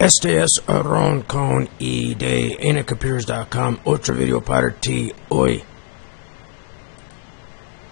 Este es Aaron con e de anetcomputers.com, otro video para ti hoy.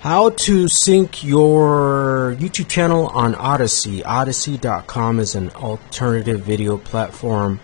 How to sync your YouTube channel on Odysee. Odysee.com is an alternative video platform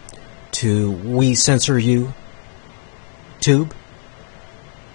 to We Censor You Tube.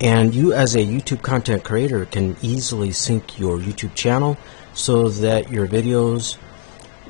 And you, as a YouTube content creator, can easily sync your YouTube channel so that your videos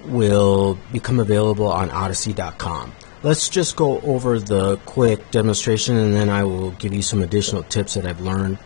will become available on Odysee.com. Let's just go over the quick demonstration and then I will give you some additional tips that I've learned.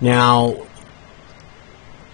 Now,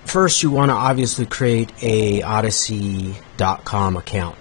first you want to obviously create a Odysee.com account.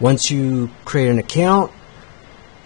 Once you create an account,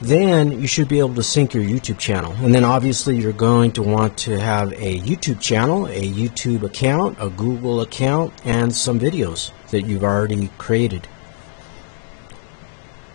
then you should be able to sync your YouTube channel. And then obviously you're going to want to have a YouTube channel, a YouTube account, a Google account, and some videos that you've already created.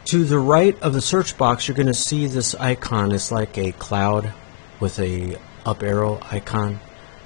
To the right of the search box, you're going to see this icon. It's like a cloud with a up arrow icon.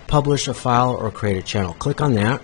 Publish a file or create a channel. Click on that.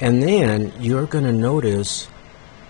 And then you're going to notice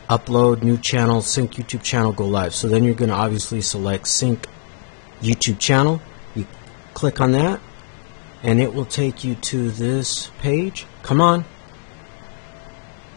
upload new channel, sync YouTube channel, go live. So then you're going to obviously select sync YouTube channel. You click on that and it will take you to this page. Come on.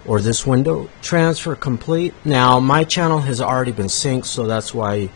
Or this window. Transfer complete. Now my channel has already been synced so that's why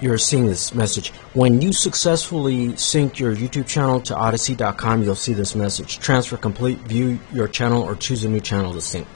you're seeing this message. When you successfully sync your YouTube channel to odysee.com, you'll see this message. Transfer complete, view your channel, or choose a new channel to sync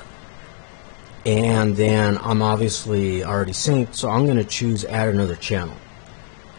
and then I'm obviously already synced so I'm going to choose add another channel.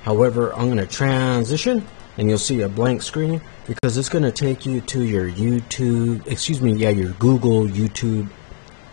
However I'm going to transition and you'll see a blank screen because it's going to take you to your YouTube excuse me yeah your Google YouTube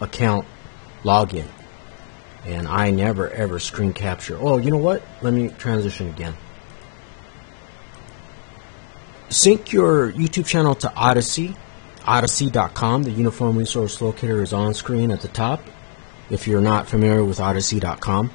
account login. And I never ever screen capture. Oh you know what? Let me transition again. Sync your YouTube channel to Odysee Odysee.com. The Uniform Resource Locator is on screen at the top if you're not familiar with Odysee.com.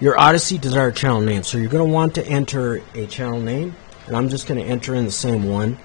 Your Odysee desired channel name. So you're going to want to enter a channel name, and I'm just going to enter in the same one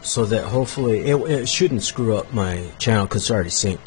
so that hopefully it, it shouldn't screw up my channel because it's already synced.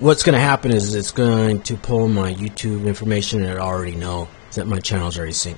What's going to happen is it's going to pull my YouTube information and it already know that my channel is already synced.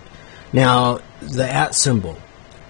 Now, the at symbol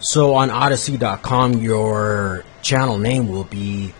so on Odysee.com, your channel name will be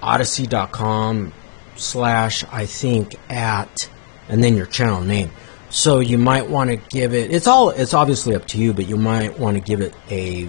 Odysee.com slash, I think, at, and then your channel name. So you might want to give it, it's all, it's obviously up to you, but you might want to give it a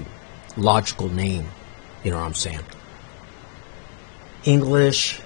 logical name. You know what I'm saying? English,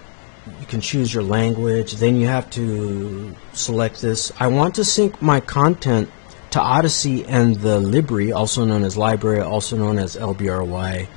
you can choose your language. Then you have to select this. I want to sync my content to Odysee and the Libri, also known as Library, also known as LBRY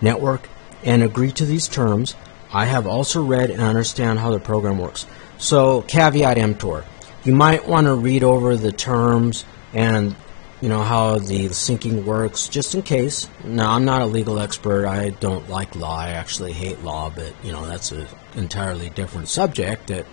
network, and agree to these terms. I have also read and understand how the program works. So, caveat emptor. You might want to read over the terms and you know how the syncing works just in case. Now, I'm not a legal expert. I don't like law. I actually hate law, but you know that's an entirely different subject that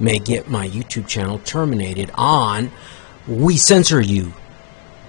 may get my YouTube channel terminated on we censor you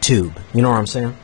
tube. You know what I'm saying?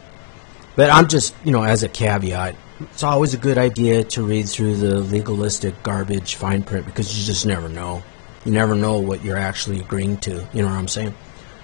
But I'm just, you know, as a caveat, it's always a good idea to read through the legalistic garbage fine print because you just never know. You never know what you're actually agreeing to. You know what I'm saying?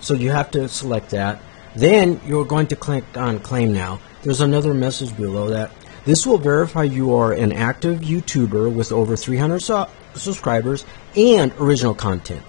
So you have to select that. Then you're going to click on claim now. There's another message below that. This will verify you are an active YouTuber with over 300 su subscribers and original content.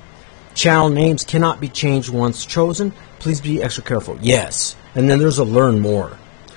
Channel names cannot be changed once chosen. Please be extra careful. Yes. And then there's a learn more.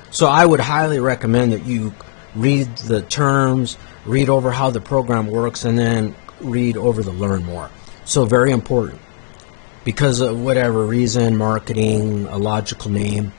So I would highly recommend that you read the terms, read over how the program works, and then read over the learn more. So very important. Because of whatever reason, marketing, a logical name,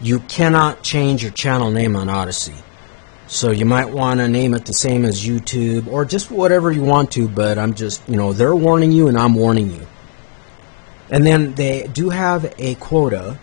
you cannot change your channel name on Odysee. So you might want to name it the same as YouTube or just whatever you want to, but I'm just, you know, they're warning you and I'm warning you. And then they do have a quota.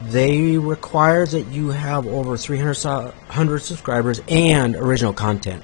They require that you have over 300 subscribers and original content.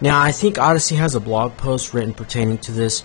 Now, I think Odysee has a blog post written pertaining to this.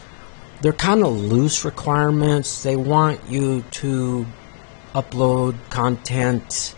They're kind of loose requirements. They want you to upload content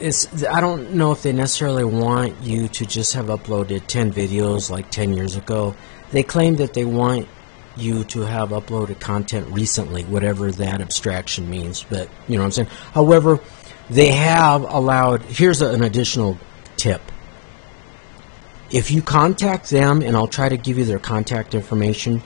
it's I don't know if they necessarily want you to just have uploaded 10 videos like 10 years ago. They claim that they want you to have uploaded content recently, whatever that abstraction means. But you know what I'm saying. However, they have allowed. Here's a, an additional tip. If you contact them, and I'll try to give you their contact information,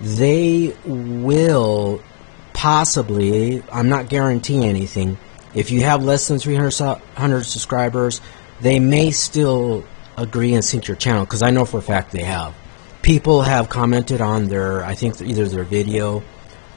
they will possibly. I'm not guaranteeing anything. If you have less than 300 subscribers, they may still agree and sync your channel because I know for a fact they have people have commented on their, I think either their video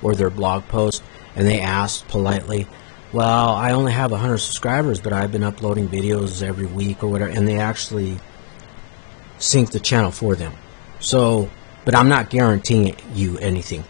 or their blog post, and they asked politely, well, I only have 100 subscribers, but I've been uploading videos every week or whatever, and they actually sync the channel for them. So, but I'm not guaranteeing you anything.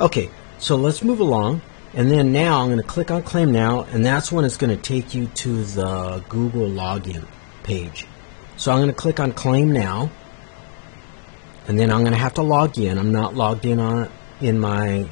Okay, so let's move along. And then now I'm going to click on Claim Now, and that's when it's going to take you to the Google login page. So I'm going to click on Claim Now and then I'm going to have to log in. I'm not logged in on in my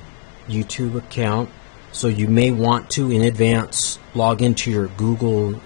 YouTube account, so you may want to in advance log into your Google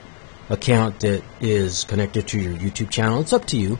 account that is connected to your YouTube channel. It's up to you.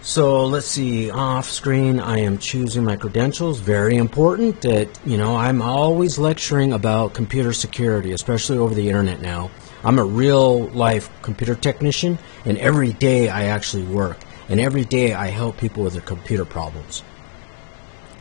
So let's see, off screen I am choosing my credentials. Very important that, you know, I'm always lecturing about computer security, especially over the internet now. I'm a real life computer technician and every day I actually work. And every day I help people with their computer problems.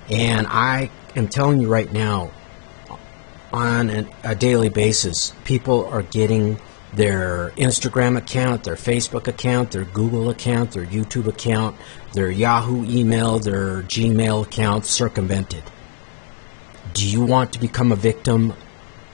And I am telling you right now, on an, a daily basis, people are getting their Instagram account, their Facebook account, their Google account, their YouTube account, their Yahoo email, their Gmail account circumvented. Do you want to become a victim?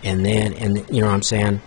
And then, and you know what I'm saying?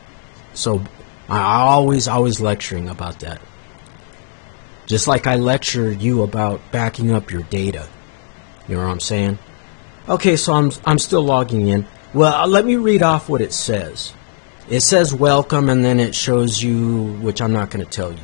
So I always, always lecturing about that. Just like I lecture you about backing up your data. You know what I'm saying? Okay, so I'm, I'm still logging in. Well, uh, let me read off what it says. It says welcome and then it shows you, which I'm not going to tell you.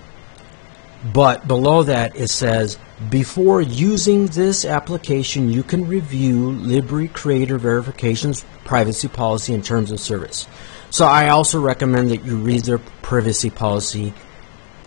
But below that it says, before using this application, you can review Libri Creator Verification's privacy policy and terms of service. So I also recommend that you read their privacy policy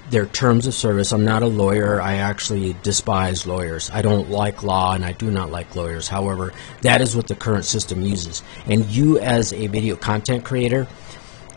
their terms of service. I'm not a lawyer. I actually despise lawyers. I don't like law and I do not like lawyers. However, that is what the current system uses. And you as a video content creator,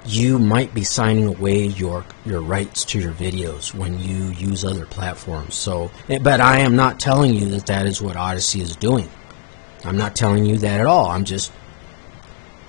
you might be signing away your your rights to your videos when you use other platforms. So, but I am not telling you that that is what Odysee is doing. I'm not telling you that at all. I'm just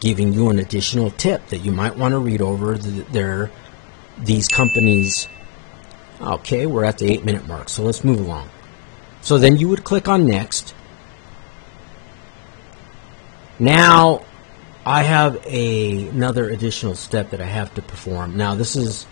giving you an additional tip that you might want to read over the, their these companies Okay, we're at the eight minute mark, so let's move along. So then you would click on next. Now I have a, another additional step that I have to perform. Now this is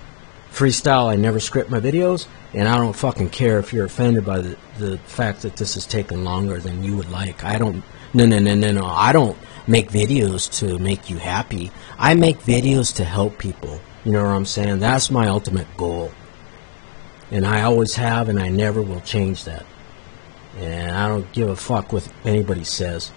freestyle. I never script my videos, and I don't fucking care if you're offended by the, the fact that this has taken longer than you would like. I don't, no, no, no, no, no. I don't make videos to make you happy. I make videos to help people. You know what I'm saying? That's my ultimate goal. And I always have, and I never will change that. And I don't give a fuck what anybody says.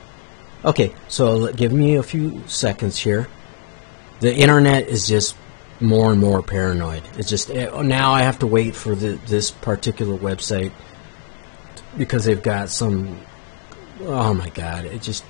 Okay, so give me a few seconds here. The internet is just more and more paranoid. It's just eh, now I have to wait for the, this particular website because they've got some. Oh my god! It just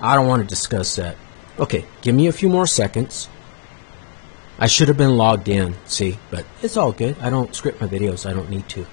I don't want to discuss that. Okay, give me a few more seconds. I should have been logged in, see, but it's all good. I don't script my videos. I don't need to.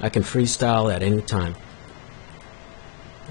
I can freestyle at any time.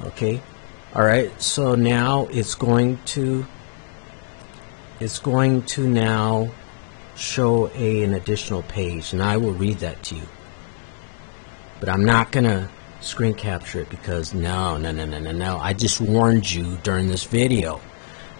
Okay. All right. So now it's going to it's going to now show a, an additional page and I will read that to you. But I'm not going to screen capture it because no, no, no, no, no, no. I just warned you during this video.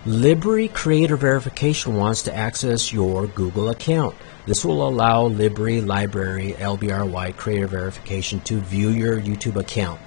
Libri Creator Verification wants to access your Google account. This will allow Libri Library LBRY Creator Verification to view your YouTube account.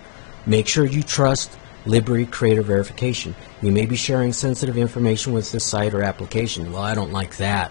Make sure you trust Libri Creator Verification. You may be sharing sensitive information with this site or application. Well, I don't like that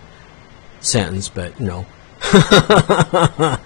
sentence, but you know.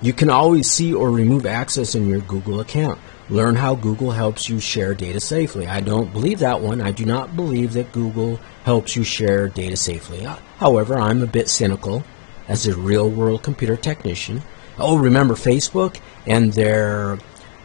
you can always see or remove access in your Google account. Learn how Google helps you share data safely. I don't believe that one. I do not believe that Google helps you share data safely. Uh, however, I'm a bit cynical as a real world computer technician. Oh, remember Facebook and their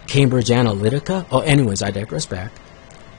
Cambridge Analytica? Oh, anyways, I digress back.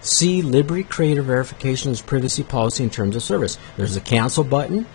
See Libri Creator Verification's privacy policy and terms of service. There's a cancel button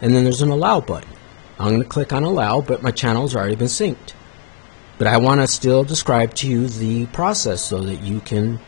and then there's an allow button. I'm going to click on allow, but my channel has already been synced. But I want to still describe to you the process so that you can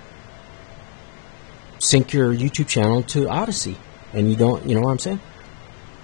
sync your YouTube channel to Odysee. And you don't, you know what I'm saying?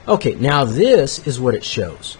Okay, now this is what it shows.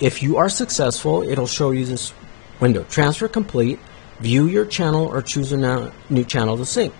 If you are successful, it'll show you this window. Transfer complete, view your channel, or choose a new channel to sync.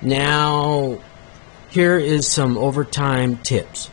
Now, here is some overtime tips.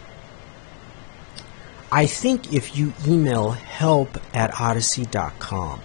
I think if you email help at odysee.com,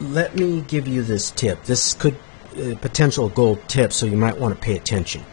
let me give you this tip. This could uh, potential gold tip, so you might want to pay attention.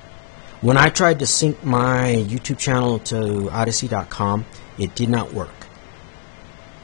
When I tried to sync my YouTube channel to odysee.com, it did not work.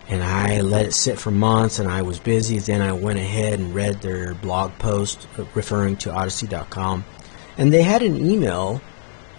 And I let it sit for months and I was busy. Then I went ahead and read their blog post referring to odysee.com. And they had an email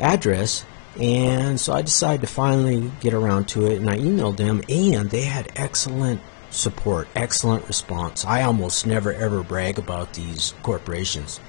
address and so I decided to finally get around to it and I emailed them and they had excellent support, excellent response. I almost never ever brag about these corporations.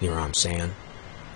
You know what I'm saying?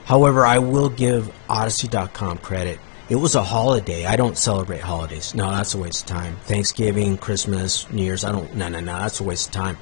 However, I will give Odysee.com credit. It was a holiday. I don't celebrate holidays. No, that's a waste of time. Thanksgiving, Christmas, New Year's, I don't, no, no, no, that's a waste of time.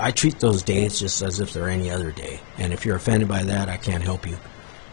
I treat those days just as if they're any other day. And if you're offended by that, I can't help you.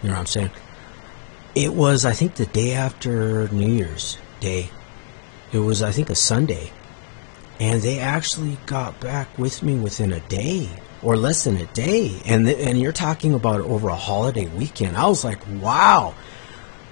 You know what I'm saying? It was, I think, the day after New Year's Day. It was, I think, a Sunday. And they actually got back with me within a day or less than a day. And, th- and you're talking about over a holiday weekend. I was like, wow.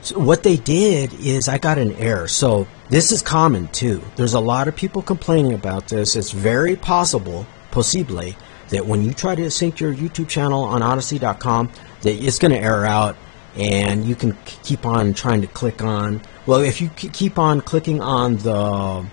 So what they did is I got an error. So this is common too. There's a lot of people complaining about this. It's very possible, possibly, that when you try to sync your YouTube channel on Odysee.com, that it's going to error out and you can keep on trying to click on well if you keep on clicking on the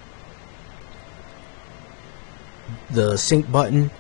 the sync button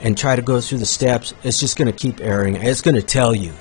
and try to go through the steps it's just going to keep erroring. It's going to tell you.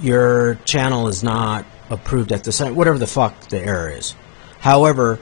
Your channel is not approved at the site whatever the fuck the error is. However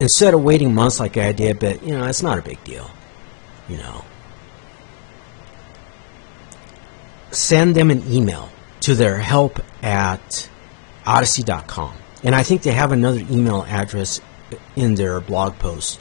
instead of waiting months like I did but you know it's not a big deal you know. Send them an email to their help at odysee.com. And I think they have another email address in their blog post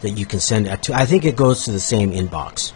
that you can send to. I think it goes to the same inbox.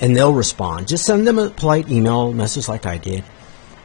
And they'll respond. Just send them a polite email message like I did.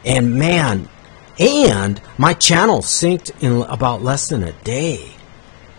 And man, and my channel synced in about less than a day.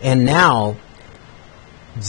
And now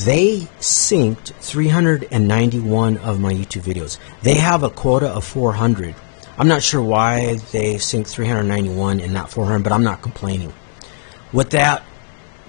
they synced 391 of my YouTube videos. They have a quota of 400 I'm not sure why they sync 391 and not 400, but I'm not complaining. What that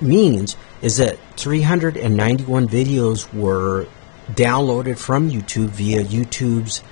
means is that 391 videos were downloaded from YouTube via YouTube's,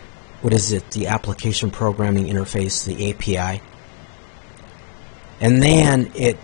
what is it, the application programming interface, the API. And then it,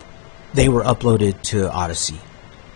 they were uploaded to Odysee.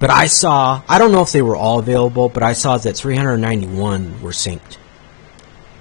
But I saw, I don't know if they were all available, but I saw that 391 were synced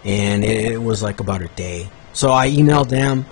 and it, was like about a day. So I emailed them,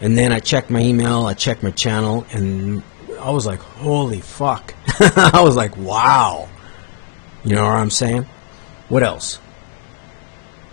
and then I checked my email, I checked my channel, and I was like, holy fuck. I was like, wow. You know what I'm saying? What else?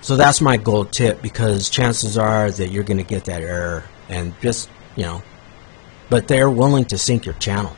So that's my gold tip because chances are that you're going to get that error and just, you know, but they're willing to sync your channel.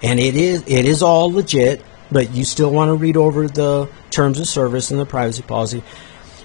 And it is it is all legit, but you still want to read over the terms of service and the privacy policy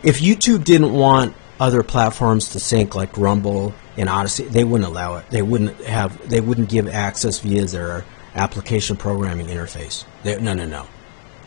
if YouTube didn't want other platforms to sync like Rumble and Odysee, they wouldn't allow it. They wouldn't have. They wouldn't give access via their application programming interface. They, no, no, no.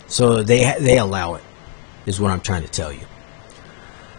So they they allow it. Is what I'm trying to tell you.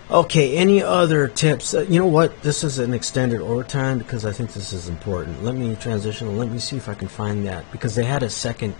Okay, any other tips? Uh, you know what? This is an extended overtime because I think this is important. Let me transition. Let me see if I can find that because they had a second.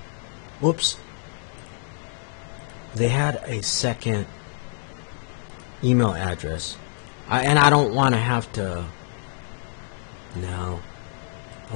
Whoops. They had a second email address. I, and I don't want to have to. No.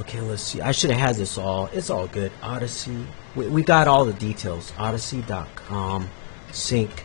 Okay, let's see. I should have had this all. It's all good. Odysee. We, we got all the details. Odysee.com. Sync.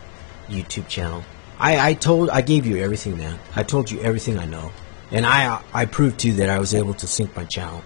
YouTube channel. I, I told I gave you everything, man. I told you everything I know, and I I proved to you that I was able to sync my channel.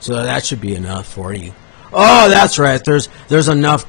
So that should be enough for you. Oh, that's right. There's there's enough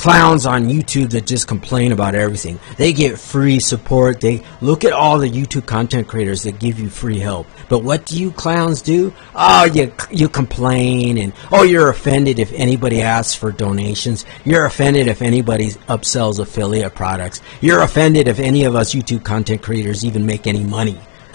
clowns on YouTube that just complain about everything. They get free support. They look at all the YouTube content creators that give you free help. But what do you clowns do? Oh, you you complain and oh, you're offended if anybody asks for donations. You're offended if anybody upsells affiliate products. You're offended if any of us YouTube content creators even make any money.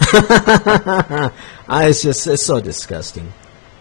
it's just it's so disgusting.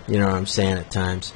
You know what I'm saying at times.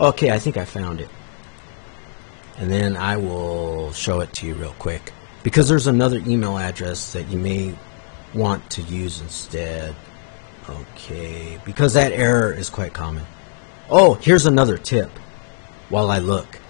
Okay, I think I found it and then I will show it to you real quick. Because there's another email address that you may want to use instead. Okay. Because that error is quite common. Oh here's another tip while I look.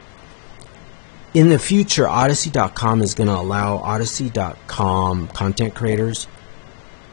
In the future odysee.com is going to allow odysee.com content creators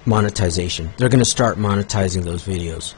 monetization. They're going to start monetizing those videos.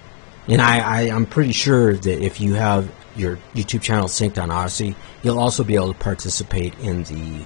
And I, I I'm pretty sure that if you have your YouTube channel synced on Odysee, you'll also be able to participate in the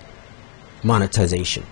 monetization.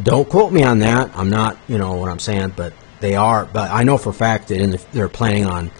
Don't quote me on that. I'm not, you know what I'm saying, but they are. But I know for a fact that the, they're planning on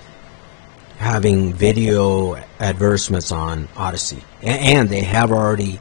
having video advertisements on Odysee, and they have already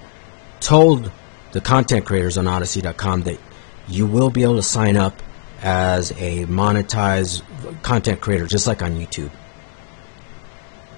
told the content creators on Odysee.com that you will be able to sign up as a monetized content creator, just like on YouTube.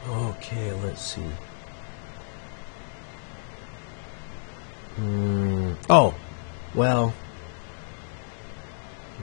Okay, let's see. Mm, oh, well,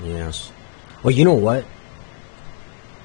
yes. Well, you know what?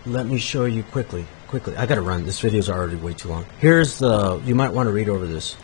Let me show you quickly. Quickly, I gotta run. This video is already way too long. Here's the. You might want to read over this.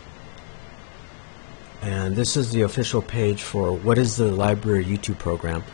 And this is the official page for what is the library YouTube program.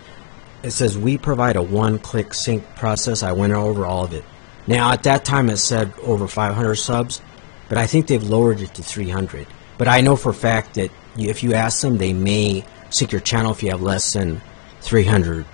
It says we provide a one-click sync process. I went over all of it. Now, at that time, it said over 500 subs, but I think they've lowered it to 300. But I know for a fact that if you ask them, they may sync your channel if you have less than 300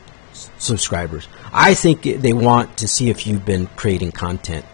subscribers. I think they want to see if you've been creating content.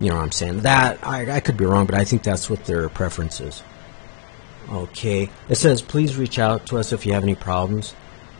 You know what I'm saying? That, I, I could be wrong, but I think that's what their preference is. Okay. It says, please reach out to us if you have any problems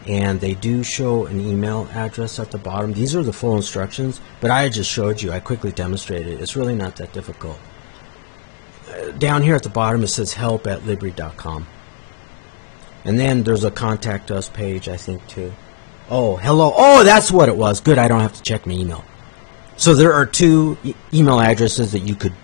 and they do show an email address at the bottom. These are the full instructions, but I just showed you. I quickly demonstrated. It's really not that difficult. Uh, down here at the bottom, it says help at lbry.com. And then there's a contact us page, I think, too. Oh, hello. Oh, that's what it was. Good, I don't have to check my email. So there are two e email addresses that you could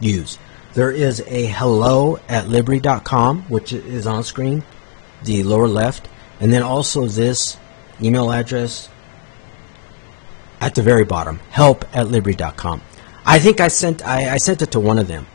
use. There is a hello at lbry.com, which is on screen, the lower left and then also this email address at the very bottom, help at lbry.com. I think I sent I, I sent it to one of them.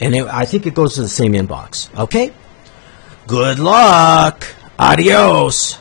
And it, I think it goes to the same inbox. Okay? Good luck. Adios.